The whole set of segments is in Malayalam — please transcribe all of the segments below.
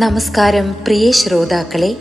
നമസ്കാരം പ്രിയ ശ്രോതാക്കളെ.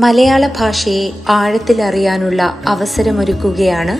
മലയാള ഭാഷയെ ആഴത്തിലറിയാനുള്ള അവസരമൊരുക്കുകയാണ്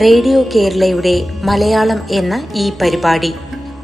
റേഡിയോ കേരളയുടെ മലയാളം എന്ന ഈ പരിപാടി.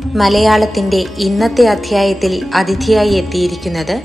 മലയാളത്തിന്റെ ഇന്നത്തെ അധ്യായത്തിൽ അതിഥിയായി എത്തിയിരിക്കുന്നത്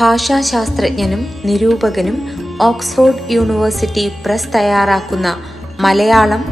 ഭാഷാശാസ്ത്രജ്ഞനും നിരൂപകനും ഓക്സ്ഫോർഡ് യൂണിവേഴ്സിറ്റി പ്രസ് തയ്യാറാക്കുന്ന മലയാളം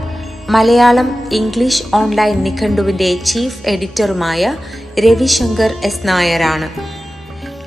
മലയാളം ഇംഗ്ലീഷ് ഓൺലൈൻ നിഘണ്ടുവിന്റെ ചീഫ് എഡിറ്ററുമായ രവിശങ്കർ എസ് നായരാണ്.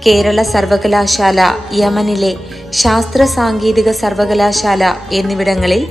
കേരള സർവകലാശാല യമനിലെ ശാസ്ത്ര സാങ്കേതിക സർവകലാശാല എന്നിവിടങ്ങളിൽ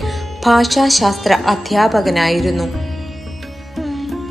ഭാഷാശാസ്ത്ര അധ്യാപകനായിരുന്നു.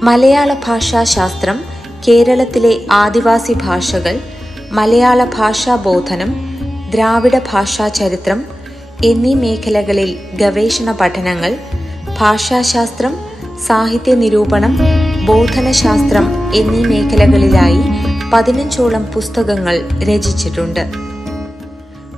മലയാള ഭാഷാശാസ്ത്രം കേരളത്തിലെ ആദിവാസി ഭാഷകൾ മലയാള ഭാഷാ ബോധനം ദ്രാവിഡ ഭാഷാ ചരിത്രം എന്നീ മേഖലകളിൽ ഗവേഷണ പഠനങ്ങൾ ഭാഷാശാസ്ത്രം സാഹിത്യ നിരൂപണം ബോധനശാസ്ത്രം എന്നീ മേഖലകളിലായി പതിനഞ്ചോളം പുസ്തകങ്ങൾ രചിച്ചിട്ടുണ്ട്.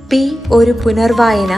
പി ഒരു പുനർവായന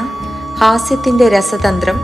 ഹാസ്യത്തിന്റെ രസതന്ത്രം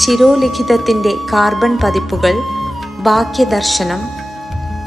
ശിരോലിഖിതത്തിന്റെ കാർബൺ പതിപ്പുകൾ വാക്യദർശനം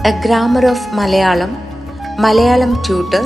a grammar of Malayalam Malayalam tutor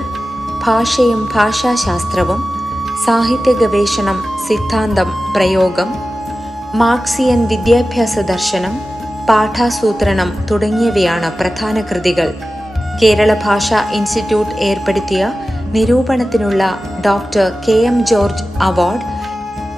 ഭാഷയും ഭാഷാശാസ്ത്രവും സാഹിത്യ ഗവേഷണം സിദ്ധാന്തം പ്രയോഗം മാർക്സിയൻ വിദ്യാഭ്യാസ ദർശനം പാഠാസൂത്രണം തുടങ്ങിയവയാണ് പ്രധാന കൃതികൾ. കേരള ഭാഷാ ഇൻസ്റ്റിറ്റ്യൂട്ട് ഏർപ്പെടുത്തിയ നിരൂപണത്തിനുള്ള doctor K M George award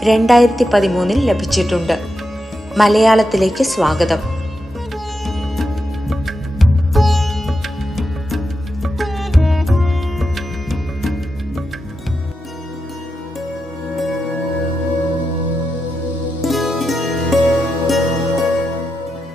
രണ്ടായിരത്തി പതിമൂന്നിൽ ലഭിച്ചിട്ടുണ്ട്. മലയാളത്തിലേക്ക് സ്വാഗതം.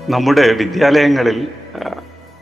നമ്മുടെ വിദ്യാലയങ്ങളിൽ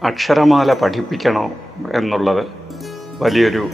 അക്ഷരമാല പഠിപ്പിക്കണോ എന്നുള്ളത് വലിയൊരു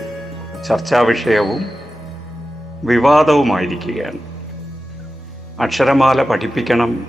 ചർച്ചാ വിഷയവും വിവാദവുമായിരിക്കുകയാണ്. അക്ഷരമാല പഠിപ്പിക്കണം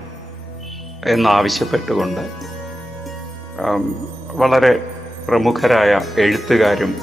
എന്നാവശ്യപ്പെട്ടുകൊണ്ട് വളരെ പ്രമുഖരായ എഴുത്തുകാരും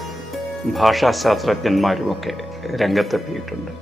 ഭാഷാശാസ്ത്രജ്ഞന്മാരുമൊക്കെ രംഗത്തെത്തിയിട്ടുണ്ട്.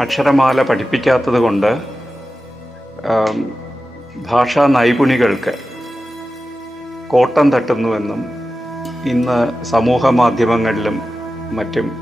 അക്ഷരമാല പഠിപ്പിക്കാത്തത് കൊണ്ട് ഭാഷാ നൈപുണികൾക്ക് കോട്ടം തട്ടുന്നുവെന്നും ഇന്ന് സമൂഹ മാധ്യമങ്ങളിലും മറ്റും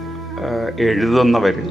എഴുതുന്നവരിൽ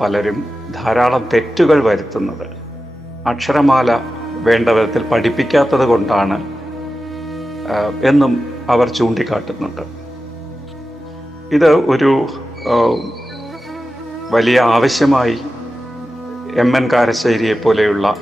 പലരും ധാരാളം തെറ്റുകൾ വരുത്തുന്നത്. അക്ഷരമാല വേണ്ട വിധത്തിൽ പഠിപ്പിക്കാത്തത് കൊണ്ടാണ് എന്നും അവർ ചൂണ്ടിക്കാട്ടുന്നുണ്ട്. ഇത് ഒരു വലിയ ആവശ്യമായി എം എൻ കാരശ്ശേരിയെ പോലെയുള്ള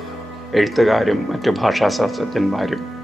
എഴുത്തുകാരും മറ്റു ഭാഷാശാസ്ത്രജ്ഞന്മാരും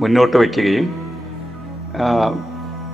മുന്നോട്ട് വയ്ക്കുകയും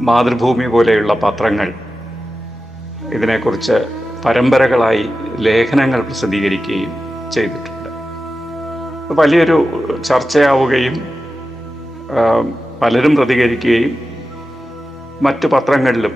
മാതൃഭൂമി പോലെയുള്ള പത്രങ്ങൾ ഇതിനെക്കുറിച്ച് പരമ്പരകളായി ലേഖനങ്ങൾ പ്രസിദ്ധീകരിക്കുകയും ചെയ്തിട്ടുണ്ട്. വലിയൊരു ചർച്ചയാവുകയും പലരും പ്രതികരിക്കുകയും മറ്റു പത്രങ്ങളിലും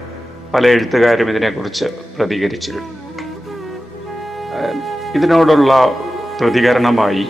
പല എഴുത്തുകാരും ഇതിനെക്കുറിച്ച് പ്രതികരിച്ചിരുന്നു ഇതിനോടുള്ള പ്രതികരണമായി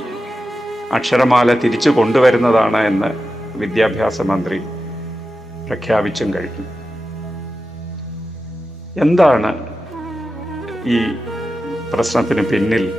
അക്ഷരമാല തിരിച്ചു കൊണ്ടുവരുന്നതാണ് എന്ന് വിദ്യാഭ്യാസ മന്ത്രി പ്രഖ്യാപിച്ചും കഴിഞ്ഞു. എന്താണ് ഈ പ്രശ്നത്തിന് പിന്നിൽ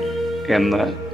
എന്ന്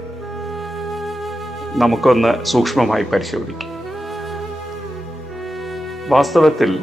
നമുക്കൊന്ന് സൂക്ഷ്മമായി പരിശോധിക്കാം. വാസ്തവത്തിൽ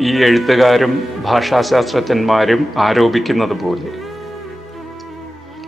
ഈ എഴുത്തുകാരും ഭാഷാശാസ്ത്രജ്ഞന്മാരും ആരോപിക്കുന്നത് പോലെ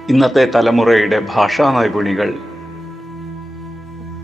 ഇന്നത്തെ തലമുറയുടെ ഭാഷാ നൈപുണികൾ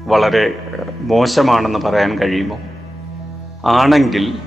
വളരെ മോശമാണെന്ന് പറയാൻ കഴിയുമോ? ആണെങ്കിൽ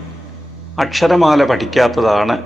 അക്ഷരമാല പഠിക്കാത്തതാണ്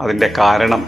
അതിന്റെ കാരണം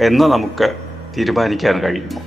എന്ന് നമുക്ക് തീരുമാനിക്കാൻ കഴിയുമോ?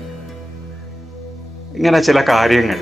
ഇങ്ങനെ ചില കാര്യങ്ങൾ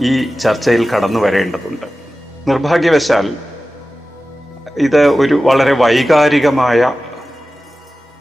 ഈ ചർച്ചയിൽ കടന്നു വരേണ്ടതുണ്ട്. നിർഭാഗ്യവശാൽ ഇത് ഒരു വളരെ വൈകാരികമായ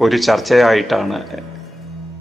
ഒരു ചർച്ചയായിട്ടാണ്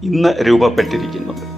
ഇന്ന് രൂപപ്പെട്ടിരിക്കുന്നത്.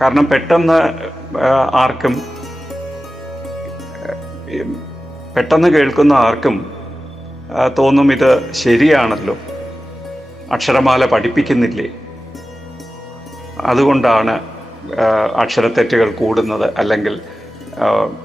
കാരണം പെട്ടെന്ന് ആർക്കും പെട്ടെന്ന് കേൾക്കുന്ന ആർക്കും തോന്നും ഇത് ശരിയാണല്ലോ. അക്ഷരമാല പഠിപ്പിക്കുന്നില്ലേ? അതുകൊണ്ടാണ് അക്ഷരത്തെറ്റുകൾ കൂടുന്നത് അല്ലെങ്കിൽ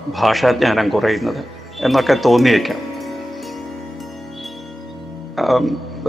ഭാഷാജ്ഞാനം കുറയുന്നത് എന്നൊക്കെ തോന്നിയേക്കാം.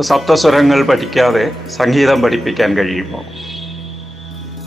സപ്തസ്വരങ്ങൾ പഠിക്കാതെ സംഗീതം പഠിപ്പിക്കാൻ കഴിയുമോ?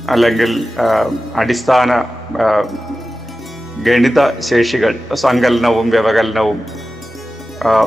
അല്ലെങ്കിൽ അടിസ്ഥാന ഗണിത ശേഷികൾ സങ്കലനവും വ്യവകലനവും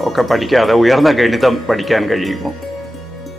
ഒക്കെ പഠിക്കാതെ ഉയർന്ന ഗണിതം പഠിക്കാൻ കഴിയുമോ?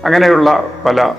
അങ്ങനെയുള്ള പല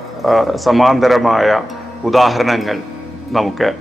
സമാന്തരമായ ഉദാഹരണങ്ങൾ നമുക്ക്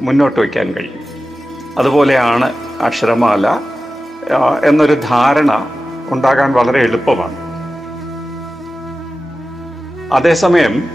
മുന്നോട്ട് വയ്ക്കാൻ കഴിയും. അതുപോലെയാണ് അക്ഷരമാല എന്നൊരു ധാരണ ഉണ്ടാകാൻ വളരെ എളുപ്പമാണ്. അതേസമയം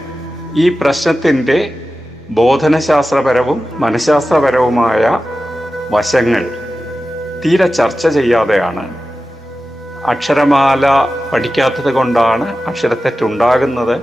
ഈ പ്രശ്നത്തിന്റെ ബോധനശാസ്ത്രപരവും മനഃശാസ്ത്രപരവുമായ വശങ്ങൾ തീരെ ചർച്ച ചെയ്യാതെയാണ്. അക്ഷരമാല പഠിക്കാത്തത് കൊണ്ടാണ് അക്ഷരത്തെറ്റുണ്ടാകുന്നത്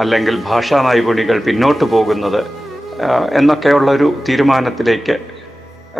അല്ലെങ്കിൽ ഭാഷാ നൈപുണികൾ പിന്നോട്ട് പോകുന്നത് എന്നൊക്കെയുള്ളൊരു തീരുമാനത്തിലേക്ക്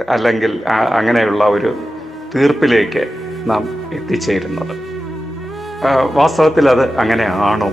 അല്ലെങ്കിൽ അങ്ങനെയുള്ള ഒരു തീർപ്പിലേക്ക് നാം എത്തിച്ചേരുന്നത്. വാസ്തവത്തിൽ അത് അങ്ങനെയാണോ?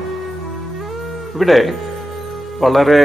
ഇവിടെ വളരെ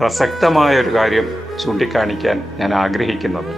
പ്രസക്തമായ ഒരു കാര്യം ചൂണ്ടിക്കാണിക്കാൻ ഞാൻ ആഗ്രഹിക്കുന്നത്.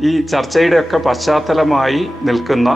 ഈ ചർച്ചയുടെയൊക്കെ പശ്ചാത്തലമായി നിൽക്കുന്ന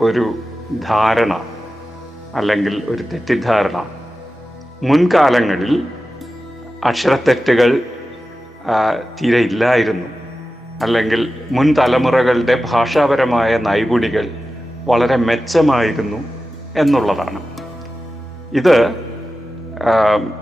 ഒരു ധാരണ അല്ലെങ്കിൽ ഒരു തെറ്റിദ്ധാരണ മുൻകാലങ്ങളിൽ അക്ഷരത്തെറ്റുകൾ തീരെ ഇല്ലായിരുന്നു. അല്ലെങ്കിൽ മുൻ തലമുറകളുടെ ഭാഷാപരമായ നൈപുണികൾ വളരെ മെച്ചമായിരുന്നു എന്നുള്ളതാണ്. ഇത്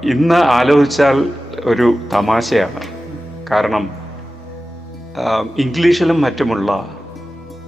ഇന്ന് ആലോചിച്ചാൽ ഒരു തമാശയാണ്. കാരണം ഇംഗ്ലീഷിലും മറ്റുമുള്ള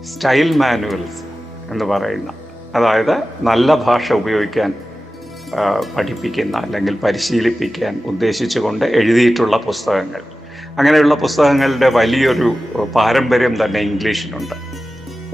സ്റ്റൈൽ മാനുവൽസ് എന്ന് പറയുന്ന അതായത് നല്ല ഭാഷ ഉപയോഗിക്കാൻ പഠിപ്പിക്കുന്ന അല്ലെങ്കിൽ പരിശീലിപ്പിക്കാൻ ഉദ്ദേശിച്ചുകൊണ്ട് എഴുതിയിട്ടുള്ള പുസ്തകങ്ങൾ. അങ്ങനെയുള്ള പുസ്തകങ്ങളുടെ വലിയൊരു പാരമ്പര്യം തന്നെ ഇംഗ്ലീഷിനുണ്ട്.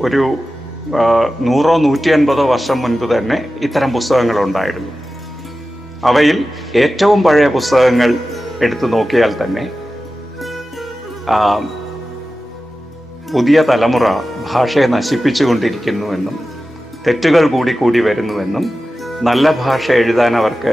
ഒരു നൂറോ നൂറ്റി അൻപതോ വർഷം മുൻപ് തന്നെ ഇത്തരം പുസ്തകങ്ങൾ ഉണ്ടായിരുന്നു. അവയിൽ ഏറ്റവും പഴയ പുസ്തകങ്ങൾ എടുത്തു നോക്കിയാൽ തന്നെ പുതിയ തലമുറ ഭാഷയെ നശിപ്പിച്ചുകൊണ്ടിരിക്കുന്നുവെന്നും തെറ്റുകൾ കൂടി കൂടി വരുന്നുവെന്നും നല്ല ഭാഷ എഴുതാൻ അവർക്ക്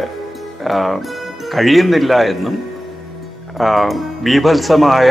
കഴിയുന്നില്ല എന്നും ബീഭത്സമായ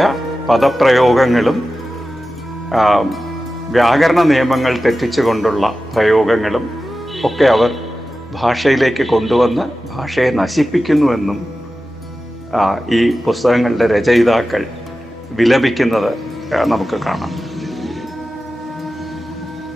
പദപ്രയോഗങ്ങളും വ്യാകരണ നിയമങ്ങൾ തെറ്റിച്ചുകൊണ്ടുള്ള പ്രയോഗങ്ങളും ഒക്കെ അവർ ഭാഷയിലേക്ക് കൊണ്ടുവന്ന് ഭാഷയെ നശിപ്പിക്കുന്നുവെന്നും ഈ പുസ്തകങ്ങളുടെ രചയിതാക്കൾ വിലപിക്കുന്നത് നമുക്ക് കാണാം.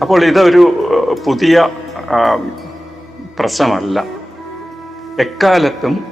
അപ്പോൾ ഇതൊരു പുതിയ പ്രശ്നമല്ല. എക്കാലത്തും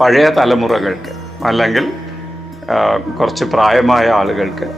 പഴയ തലമുറകൾക്ക് അല്ലെങ്കിൽ കുറച്ച് പ്രായമായ ആളുകൾക്ക്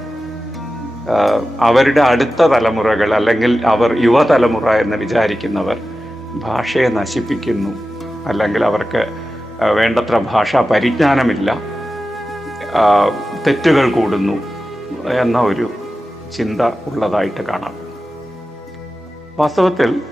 അവരുടെ അടുത്ത തലമുറകൾ അല്ലെങ്കിൽ അവർ യുവതലമുറ എന്ന് വിചാരിക്കുന്നവർ ഭാഷയെ നശിപ്പിക്കുന്നു. അല്ലെങ്കിൽ അവർക്ക് വേണ്ടത്ര ഭാഷാ പരിജ്ഞാനമില്ല. തെറ്റുകൾ കൂടുന്നു എന്ന ഒരു ചിന്ത ഉള്ളതായിട്ട് കാണാം. വാസ്തവത്തിൽ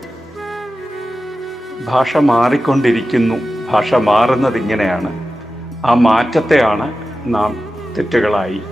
ഭാഷ മാറിക്കൊണ്ടിരിക്കുന്നു. ഭാഷ മാറുന്നത് ഇങ്ങനെയാണ്. ആ മാറ്റത്തെയാണ് നാം തെറ്റുകളായി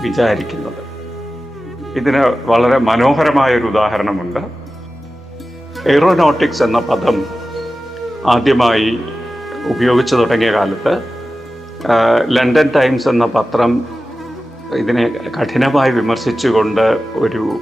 വിചാരിക്കുന്നത്. ഇതിന് വളരെ മനോഹരമായ ഒരു ഉദാഹരണമുണ്ട്. എയ്റോനോട്ടിക്സ് എന്ന പദം ആദ്യമായി ഉപയോഗിച്ചു തുടങ്ങിയ കാലത്ത് ലണ്ടൻ ടൈംസ് എന്ന പത്രം ഇതിനെ കഠിനമായി വിമർശിച്ചുകൊണ്ട് ഒരു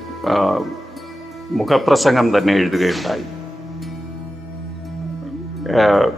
മുഖപ്രസംഗം തന്നെ എഴുതുകയുണ്ടായി.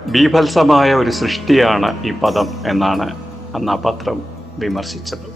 ബീഭത്സമായ ഒരു സൃഷ്ടിയാണ് ഈ പദം എന്നാണ് അന്ന് ആ പത്രം വിമർശിച്ചത്.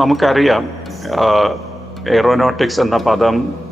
നമുക്കറിയാം എയ്റോനോട്ടിക്സ് എന്ന പദം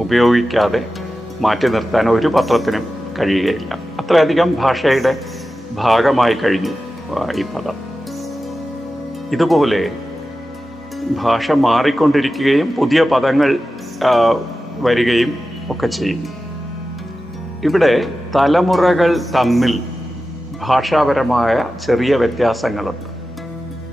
ഉപയോഗിക്കാതെ മാറ്റി നിർത്താൻ ഒരു പത്രത്തിനും കഴിയുകയില്ല. അത്രയധികം ഭാഷയുടെ ഭാഗമായി കഴിഞ്ഞു ഈ പദം. ഇതുപോലെ ഭാഷ മാറിക്കൊണ്ടിരിക്കുകയും പുതിയ പദങ്ങൾ വരികയും ഒക്കെ ചെയ്യും. ഇവിടെ തലമുറകൾ തമ്മിൽ ഭാഷാപരമായ ചെറിയ വ്യത്യാസങ്ങളുണ്ട്.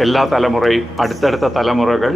എല്ലാ തലമുറയും അടുത്തടുത്ത തലമുറകൾ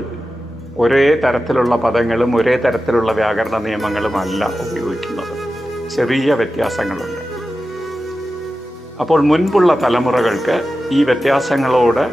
ഒരേ തരത്തിലുള്ള പദങ്ങളും ഒരേ തരത്തിലുള്ള വ്യാകരണ നിയമങ്ങളും അല്ല ഉപയോഗിക്കുന്നത്. ചെറിയ വ്യത്യാസങ്ങളുണ്ട്. അപ്പോൾ മുൻപുള്ള തലമുറകൾക്ക് ഈ വ്യത്യാസങ്ങളോട്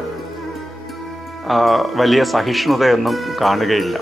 വലിയ സഹിഷ്ണുതയൊന്നും കാണുകയില്ല.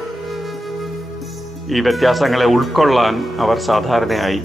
ഈ വ്യത്യാസങ്ങളെ ഉൾക്കൊള്ളാൻ അവർ സാധാരണയായി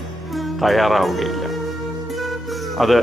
തയ്യാറാവുകയില്ല. അത്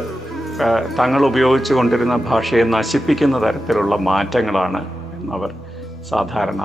തങ്ങൾ ഉപയോഗിച്ചു കൊണ്ടിരുന്ന ഭാഷയെ നശിപ്പിക്കുന്ന തരത്തിലുള്ള മാറ്റങ്ങളാണ് എന്നവർ സാധാരണ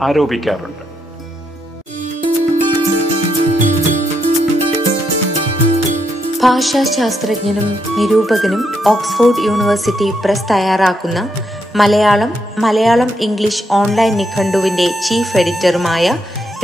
ആരോപിക്കാറുണ്ട്. ഭാഷാശാസ്ത്രജ്ഞനും നിരൂപകനും ഓക്സ്ഫോർഡ് യൂണിവേഴ്സിറ്റി പ്രസ് തയ്യാറാക്കുന്ന മലയാളം മലയാളം ഇംഗ്ലീഷ് ഓൺലൈൻ നിഘണ്ടുവിന്റെ ചീഫ് എഡിറ്ററുമായ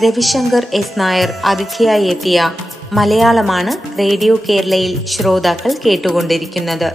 രവിശങ്കർ എസ് നായർ അതിഥിയായി എത്തിയ മലയാളമാണ് റേഡിയോ കേരളയിൽ ശ്രോതാക്കൾ കേട്ടുകൊണ്ടിരിക്കുന്നത്.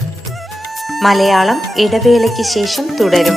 മലയാളം ഇടവേളയ്ക്ക് ശേഷം തുടരും.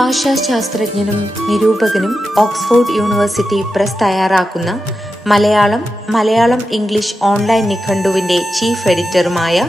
ഭാഷാശാസ്ത്രജ്ഞനും നിരൂപകനും ഓക്സ്ഫോർഡ് യൂണിവേഴ്സിറ്റി പ്രസ് തയ്യാറാക്കുന്ന മലയാളം മലയാളം ഇംഗ്ലീഷ് ഓൺലൈൻ നിഘണ്ടുവിന്റെ ചീഫ് എഡിറ്ററുമായ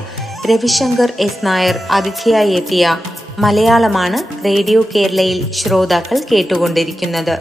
രവിശങ്കർ എസ് നായർ അതിഥിയായി എത്തിയ മലയാളമാണ് റേഡിയോ കേരളയിൽ ശ്രോതാക്കൾ കേട്ടുകൊണ്ടിരിക്കുന്നത്.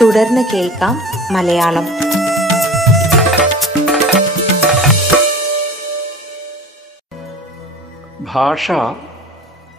തുടർന്ന് കേൾക്കാം മലയാളം. ഭാഷ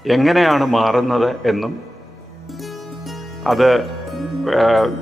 എങ്ങനെയാണ് മാറുന്നത് എന്നും അത്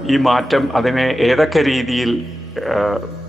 ഈ മാറ്റം അതിനെ ഏതൊക്കെ രീതിയിൽ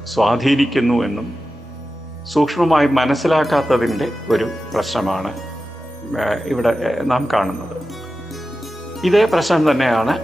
സ്വാധീനിക്കുന്നു എന്നും സൂക്ഷ്മമായി മനസ്സിലാക്കാത്തതിന്റെ ഒരു പ്രശ്നമാണ് ഇവിടെ നാം കാണുന്നത്. ഇതേ പ്രശ്നം തന്നെയാണ്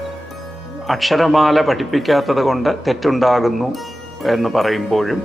അക്ഷരമാല പഠിപ്പിക്കാത്തത് കൊണ്ട് തെറ്റുണ്ടാകുന്നു എന്ന് പറയുമ്പോഴും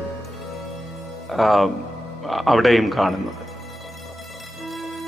അവിടെയും കാണുന്നത്.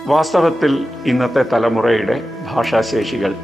വാസ്തവത്തിൽ ഇന്നത്തെ തലമുറയുടെ ഭാഷാശേഷികൾ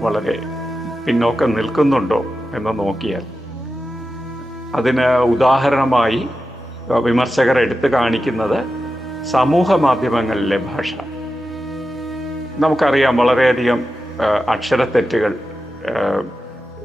വളരെ പിന്നോക്കം നിൽക്കുന്നുണ്ടോ എന്ന് നോക്കിയാൽ അതിന് ഉദാഹരണമായി വിമർശകർ എടുത്തു കാണിക്കുന്നത് സമൂഹ മാധ്യമങ്ങളിലെ ഭാഷ. നമുക്കറിയാം വളരെയധികം അക്ഷരത്തെറ്റുകൾ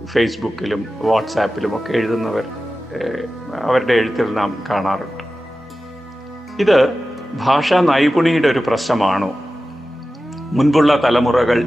ഫേസ്ബുക്കിലും വാട്സാപ്പിലും ഒക്കെ എഴുതുന്നവർ അവരുടെ എഴുത്തിൽ നാം കാണാറുണ്ട്. ഇത് ഭാഷാ നൈപുണിയുടെ ഒരു പ്രശ്നമാണോ? മുൻപുള്ള തലമുറകൾ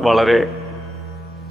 വളരെ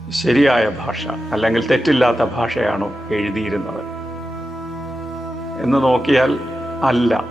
ശരിയായ ഭാഷ അല്ലെങ്കിൽ തെറ്റില്ലാത്ത ഭാഷയാണോ എഴുതിയിരുന്നത്? എന്ന് നോക്കിയാൽ അല്ല.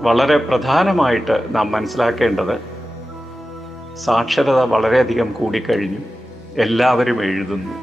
വളരെ പ്രധാനമായിട്ട് നാം മനസ്സിലാക്കേണ്ടത് സാക്ഷരത വളരെയധികം കൂടിക്കഴിഞ്ഞു എല്ലാവരും എഴുതുന്നു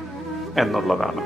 എന്നുള്ളതാണ്.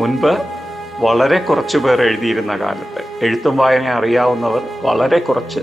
മുൻപ് വളരെ കുറച്ച് പേർ എഴുതിയിരുന്ന കാലത്ത്. എഴുത്തും വായന അറിയാവുന്നവർ വളരെ കുറച്ച്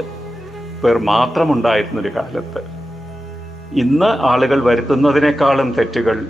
പേർ മാത്രമുണ്ടായിരുന്നൊരു കാലത്ത്. ഇന്ന് ആളുകൾ വരുത്തുന്നതിനേക്കാളും തെറ്റുകൾ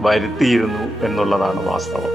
വരുത്തിയിരുന്നു എന്നുള്ളതാണ് വാസ്തവം.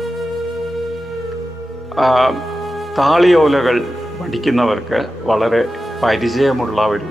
താളിയോലകൾ പഠിക്കുന്നവർക്ക് വളരെ പരിചയമുള്ള ഒരു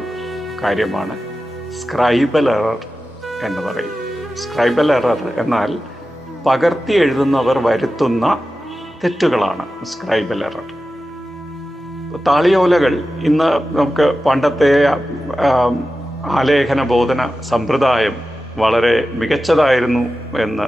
കാര്യമാണ് സ്ക്രൈബൽ എറർ എന്ന് പറയും. സ്ക്രൈബൽ എറർ എന്നാൽ പകർത്തി എഴുതുന്നവർ വരുത്തുന്ന തെറ്റുകളാണ് സ്ക്രൈബൽ എറർ താളിയോലകൾ ഇന്ന് നമുക്ക് പണ്ടത്തെ ആലേഖന ബോധന സമ്പ്രദായം വളരെ മികച്ചതായിരുന്നു എന്ന്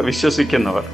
വിശ്വസിക്കുന്നവർ.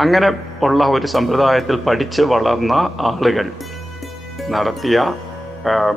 അങ്ങനെ ഉള്ള ഒരു സമ്പ്രദായത്തിൽ പഠിച്ച് വളർന്ന ആളുകൾ നടത്തിയ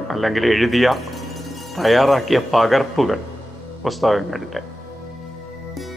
അല്ലെങ്കിൽ എഴുതിയ തയ്യാറാക്കിയ പകർപ്പുകൾ പുസ്തകങ്ങളുടെ.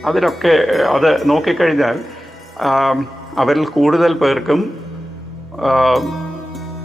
അതിലൊക്കെ അത് നോക്കിക്കഴിഞ്ഞാൽ അവരിൽ കൂടുതൽ പേർക്കും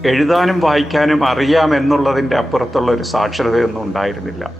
എഴുതാനും വായിക്കാനും അറിയാം എന്നുള്ളതിന്റെ അപ്പുറത്തുള്ള ഒരു സാക്ഷരതയൊന്നും ഉണ്ടായിരുന്നില്ല.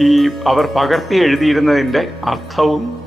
ഈ അവർ പകർത്തി എഴുതിയിരുന്നതിന്റെ അർത്ഥവും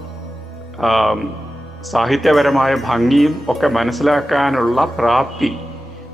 സാഹിത്യപരമായ ഭംഗിയും ഒക്കെ മനസ്സിലാക്കാനുള്ള പ്രാപ്തി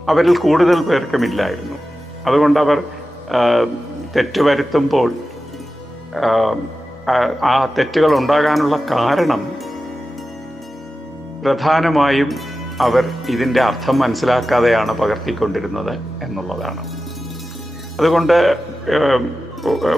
അവരിൽ കൂടുതൽ പേർക്കും ഇല്ലായിരുന്നു. അതുകൊണ്ട് അവർ തെറ്റുവരുത്തുമ്പോൾ തെറ്റ് വരുത്തുമ്പോൾ ആ, ആ- ആ തെറ്റുകൾ ഉണ്ടാകാനുള്ള കാരണം പ്രധാനമായും അവർ ഇതിന്റെ അർത്ഥം മനസ്സിലാക്കാതെയാണ് പകർത്തിക്കൊണ്ടിരുന്നത് എന്നുള്ളതാണ്. അതുകൊണ്ട്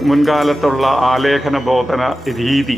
മുൻകാലത്തുള്ള ആലേഖന ബോധന രീതി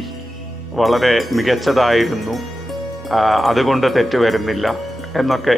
വളരെ മികച്ചതായിരുന്നു. അതുകൊണ്ട് തെറ്റ് വരുന്നില്ല എന്നൊക്കെ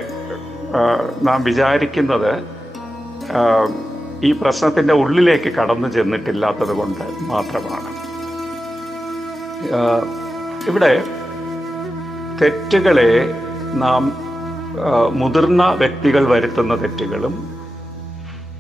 നാം വിചാരിക്കുന്നത് ഈ പ്രശ്നത്തിന്റെ ഉള്ളിലേക്ക് കടന്നു ചെന്നിട്ടില്ലാത്തത് കൊണ്ട് മാത്രമാണ് ഇവിടെ തെറ്റുകളെ നാം മുതിർന്ന വ്യക്തികൾ വരുത്തുന്ന തെറ്റുകളും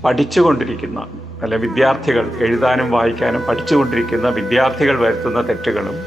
പഠിച്ചുകൊണ്ടിരിക്കുന്ന അല്ലെ വിദ്യാർത്ഥികൾ എഴുതാനും വായിക്കാനും പഠിച്ചുകൊണ്ടിരിക്കുന്ന വിദ്യാർത്ഥികൾ വരുത്തുന്ന തെറ്റുകളും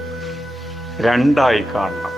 രണ്ടായി കാണണം.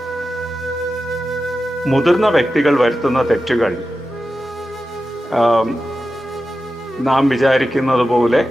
മുതിർന്ന വ്യക്തികൾ വരുത്തുന്ന തെറ്റുകൾ നാം വിചാരിക്കുന്നത് പോലെ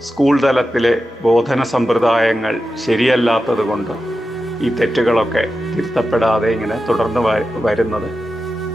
സ്കൂൾ തലത്തിലെ ബോധന സമ്പ്രദായങ്ങൾ ശരിയല്ലാത്തത് കൊണ്ട് ഈ തെറ്റുകളൊക്കെ തിരുത്തപ്പെടാതെ ഇങ്ങനെ തുടർന്ന് വരുന്നത്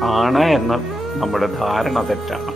ആണ് എന്ന് നമ്മുടെ ധാരണ തെറ്റാണ്.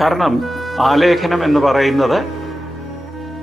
കാരണം ആലേഖനം എന്ന് പറയുന്നത്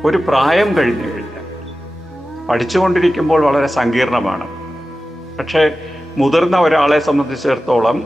ഒരു പ്രായം കഴിഞ്ഞു കഴിഞ്ഞാൽ പഠിച്ചുകൊണ്ടിരിക്കുമ്പോൾ വളരെ സങ്കീർണമാണ്. പക്ഷേ മുതിർന്ന ഒരാളെ സംബന്ധിച്ചിടത്തോളം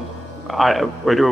ഒരു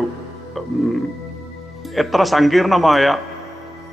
എത്ര സങ്കീർണമായ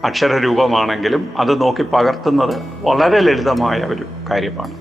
അക്ഷരരൂപമാണെങ്കിലും അത് നോക്കി പകർത്തുന്നത് വളരെ ലളിതമായ ഒരു കാര്യമാണ്.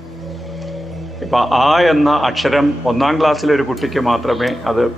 ഇപ്പം ആ എന്ന അക്ഷരം ഒന്നാം ക്ലാസ്സിലെ ഒരു കുട്ടിക്ക് മാത്രമേ അത്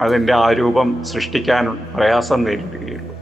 അതിന്റെ ആ രൂപം സൃഷ്ടിക്കാൻ പ്രയാസം നേരിടുകയുള്ളൂ.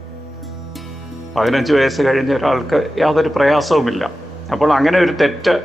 പതിനഞ്ച് വയസ്സ് കഴിഞ്ഞ ഒരാൾക്ക് യാതൊരു പ്രയാസവുമില്ല. അപ്പോൾ അങ്ങനെ ഒരു തെറ്റ്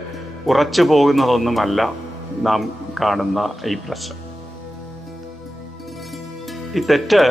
ഉറച്ചു പോകുന്നതൊന്നുമല്ല നാം കാണുന്ന ഈ പ്രശ്നം. ഈ തെറ്റ്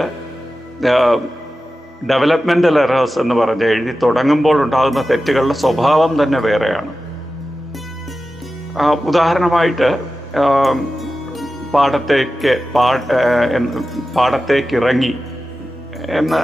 ഡെവലപ്മെന്റൽ എറേഴ്സ് എന്ന് പറഞ്ഞ് എഴുതി തുടങ്ങുമ്പോൾ ഉണ്ടാകുന്ന തെറ്റുകളുടെ സ്വഭാവം തന്നെ വേറെയാണ്. ഉദാഹരണമായിട്ട് പാടത്തേക്ക് പാടത്തേക്ക് ഇറങ്ങി എന്ന്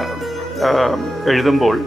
എഴുതുമ്പോൾ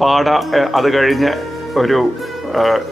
പാട അത് കഴിഞ്ഞ് ഒരു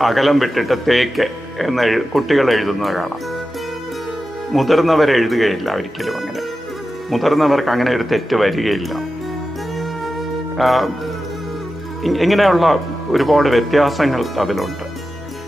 അകലം വിട്ടിട്ട് തേക്ക് എന്ന് കുട്ടികൾ എഴുതുന്നത് കാണാം. മുതിർന്നവരെഴുതുകയില്ല ഒരിക്കലും അങ്ങനെ. മുതിർന്നവർക്ക് അങ്ങനെ ഒരു തെറ്റ് വരികയില്ല. ഇങ്ങനെയുള്ള ഒരുപാട് വ്യത്യാസങ്ങൾ അതിലുണ്ട്.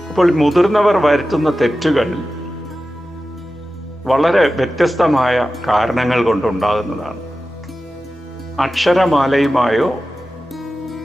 അപ്പോൾ മുതിർന്നവർ വരുത്തുന്ന തെറ്റുകൾ വളരെ വ്യത്യസ്തമായ കാരണങ്ങൾ കൊണ്ടുണ്ടാകുന്നതാണ്. അക്ഷരമാലയുമായോ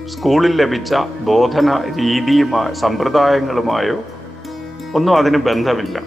സ്കൂളിൽ ലഭിച്ച ബോധന രീതിയുമായ സമ്പ്രദായങ്ങളുമായോ ഒന്നും അതിന് ബന്ധമില്ല.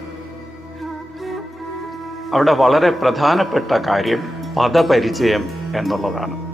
അവിടെ വളരെ പ്രധാനപ്പെട്ട കാര്യം പദപരിചയം എന്നുള്ളതാണ്.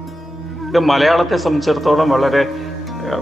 ഇത് മലയാളത്തെ സംബന്ധിച്ചിടത്തോളം വളരെ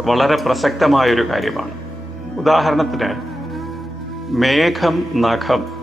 വളരെ പ്രസക്തമായൊരു കാര്യമാണ്. ഉദാഹരണത്തിന് മേഘം നഖം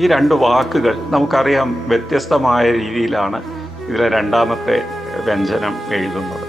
ഈ രണ്ട് വാക്കുകൾ നമുക്കറിയാം വ്യത്യസ്തമായ രീതിയിലാണ് ഇതിലെ രണ്ടാമത്തെ വ്യഞ്ജനം എഴുതുന്നത്.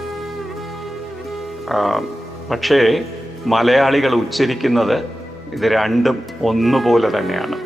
പക്ഷേ മലയാളികൾ ഉച്ചരിക്കുന്നത് ഇത് രണ്ടും ഒന്നുപോലെ തന്നെയാണ്.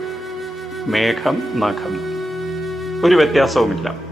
മേഘം നഖം. ഒരു വ്യത്യാസവുമില്ല.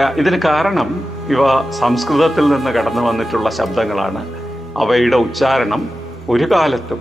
ഇതിന് കാരണം ഇവ സംസ്കൃതത്തിൽ നിന്ന് കടന്നു വന്നിട്ടുള്ള ശബ്ദങ്ങളാണ്. അവയുടെ ഉച്ചാരണം ഒരു കാലത്തും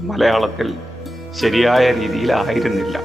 മലയാളത്തിൽ ശരിയായ രീതിയിലായിരുന്നില്ല.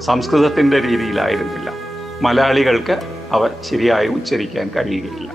സംസ്കൃതത്തിന്റെ രീതിയിലായിരുന്നില്ല. മലയാളികൾക്ക് അവ ശരിയായി ഉച്ചരിക്കാൻ കഴിയുകയില്ല.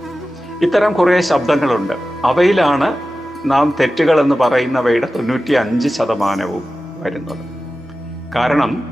ഇത്തരം കുറേ ശബ്ദങ്ങളുണ്ട്. അവയിലാണ് നാം തെറ്റുകൾ എന്ന് പറയുന്നവയുടെ തൊണ്ണൂറ്റി അഞ്ച് ശതമാനവും വരുന്നത്. കാരണം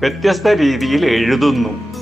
വ്യത്യസ്ത രീതിയിൽ എഴുതുന്നു.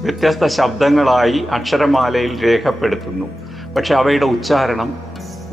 വ്യത്യസ്ത ശബ്ദങ്ങളായി അക്ഷരമാലയിൽ രേഖപ്പെടുത്തുന്നു. പക്ഷെ അവയുടെ ഉച്ചാരണം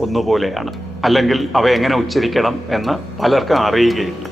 ഒന്നുപോലെയാണ്. അല്ലെങ്കിൽ അവ എങ്ങനെ ഉച്ചരിക്കണം എന്ന് പലർക്കും അറിയുകയില്ല.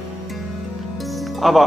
അവ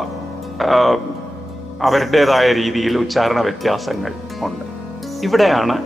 അവരുടേതായ രീതിയിൽ ഉച്ചാരണ വ്യത്യാസങ്ങൾ ഉണ്ട്. ഇവിടെയാണ്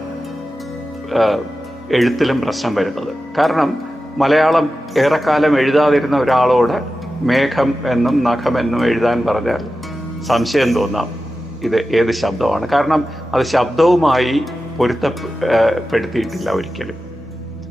എഴുത്തിലും പ്രശ്നം വരുന്നത്. കാരണം മലയാളം ഏറെക്കാലം എഴുതാതിരുന്ന ഒരാളോട് മേഘം എന്നും നഖം എന്നും എഴുതാൻ പറഞ്ഞാൽ സംശയം തോന്നാം. ഇത് ഏത് ശബ്ദമാണ്? കാരണം അത് ശബ്ദവുമായി പൊരുത്തപ്പെടുത്തിയിട്ടില്ല ഒരിക്കലും.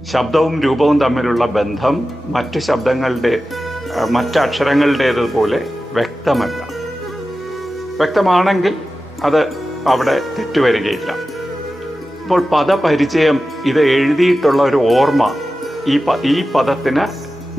ശബ്ദവും രൂപവും തമ്മിലുള്ള ബന്ധം മറ്റു ശബ്ദങ്ങളുടെ മറ്റ് അക്ഷരങ്ങളുടേതുപോലെ വ്യക്തമല്ല. വ്യക്തമാണെങ്കിൽ അത് അവിടെ തെറ്റുവരികയില്ല. അപ്പോൾ പദപരിചയം ഇത് എഴുതിയിട്ടുള്ള ഒരു ഓർമ്മ ഈ ഈ പദത്തിന്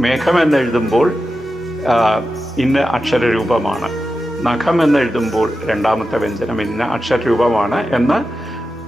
മേഘമെന്നെഴുതുമ്പോൾ ഇന്ന അക്ഷരരൂപമാണ്. നഖം എന്നെഴുതുമ്പോൾ രണ്ടാമത്തെ വ്യഞ്ജനം ഇന്ന അക്ഷരരൂപമാണ് എന്ന്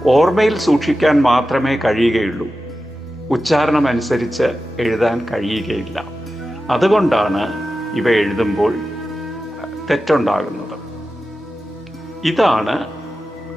ഓർമ്മയിൽ സൂക്ഷിക്കാൻ മാത്രമേ കഴിയുകയുള്ളൂ. ഉച്ചാരണം അനുസരിച്ച് എഴുതാൻ കഴിയുകയില്ല. അതുകൊണ്ടാണ് ഇവ എഴുതുമ്പോൾ തെറ്റുണ്ടാകുന്നത്. ഇതാണ്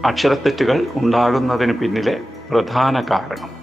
അക്ഷരത്തെറ്റുകൾ ഉണ്ടാകുന്നതിന് പിന്നിലെ പ്രധാന കാരണം.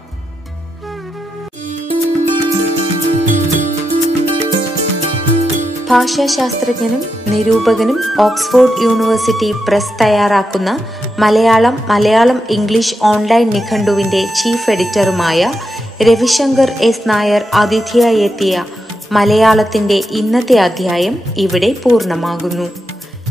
ഭാഷാശാസ്ത്രജ്ഞനും നിരൂപകനും ഓക്സ്ഫോർഡ് യൂണിവേഴ്സിറ്റി പ്രസ് തയ്യാറാക്കുന്ന മലയാളം മലയാളം ഇംഗ്ലീഷ് ഓൺലൈൻ നിഘണ്ടുവിന്റെ ചീഫ് എഡിറ്ററുമായ രവിശങ്കർ എസ് നായർ അതിഥിയായി എത്തിയ മലയാളത്തിന്റെ ഇന്നത്തെ അധ്യായം ഇവിടെ പൂർണമാകുന്നു.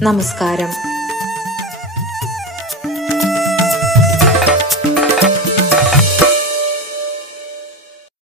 നമസ്കാരം.